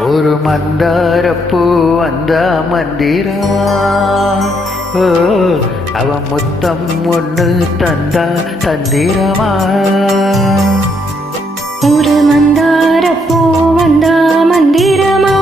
மந்தாரப்பூ வந்த மந்திரமா ஓ அவ முத்தம் ஒன்று தந்தா தந்திரமா. ஒரு மந்தார பூ வந்தா மந்திரமா.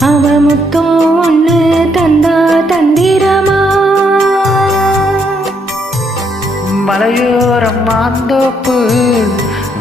அவ முத்தம் ஒண்ணு தந்தா தந்திரமா. மலையோரம் மாந்தோப்பு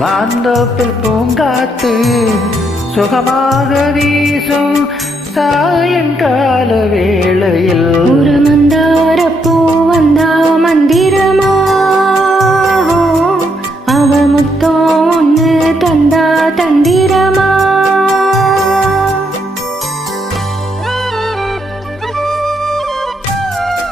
வாந்தோப்பில் பூங்காத்து சுகமாக வீசும் சாயங்கால வேளையில் ஒரு மந்தார பூ வந்தா மந்தி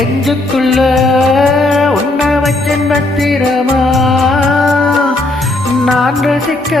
நெஞ்சுக்குள்ள உன்ன வச்சன் பத்திரமா? நான் ரசிக்க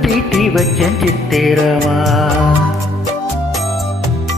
தீட்டி வச்சன் சித்திரமா?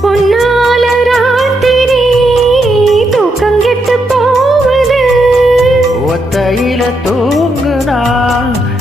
உன்னால ராத்திரி தூக்கம் கெட்டு போவது. ஒத்தையில தூங்குனா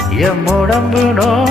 எம் உடம்பு நோவுது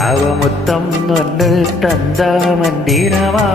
அவ முத்தம் ஒன்று தந்த மந்திரமா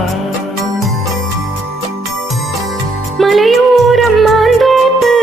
மலையோரம் மாந்தோப்பு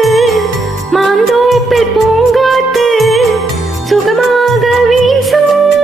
மாந்தோப்பில் பூங்காத்து சுகமாக வீசும்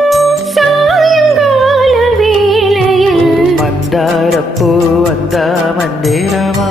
சாயங்கால வேளையில் மந்தாரப்பூ வந்த மந்திரமா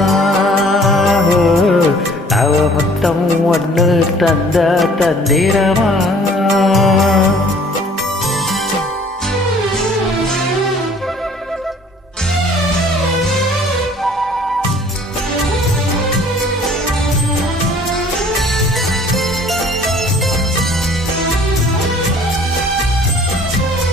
அவ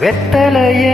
வெத்தலைய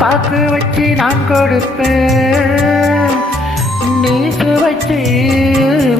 பாக்கு வச்சு நான் கொடுப்பேன். நீ சுவைச்சு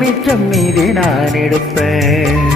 மிச்சம் மீது நான் எடுப்பேன்.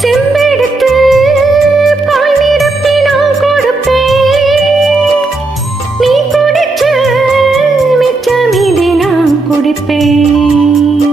செம்பெடுத்து பால் நிரப்பி நான் கொடுப்பேன். நீ குடிச்ச மிச்சம் மீதி நான் குடிப்பேன்.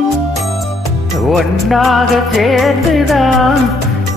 ஒன்னாக சேர்ந்துதான்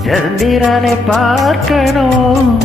சந்திரனை பார்க்கணும்.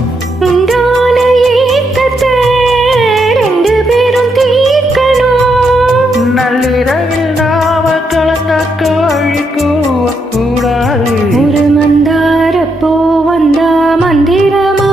வழி கூடாது ஒரு மந்தார பூ வந்தா மந்திரமா?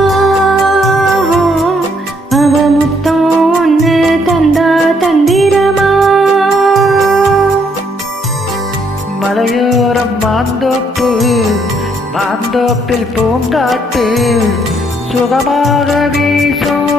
அவ முத்தம் ஒண்ணு தந்தா தந்திரமா? மலையோரம் மாந்தோப்பு மாந்தோப்பில் பூங்காட்டு சுகமாக வீசும்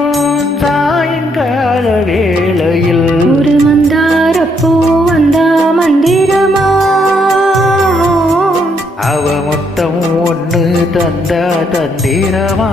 சாயங்கால வேளையில். ஒரு மந்தார பூ ஒன்று தந்த தந்திரமா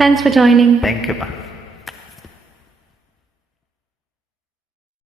தேங்க்ஸ் ஃபார் ஜாயினிங் தேங்க்யூமா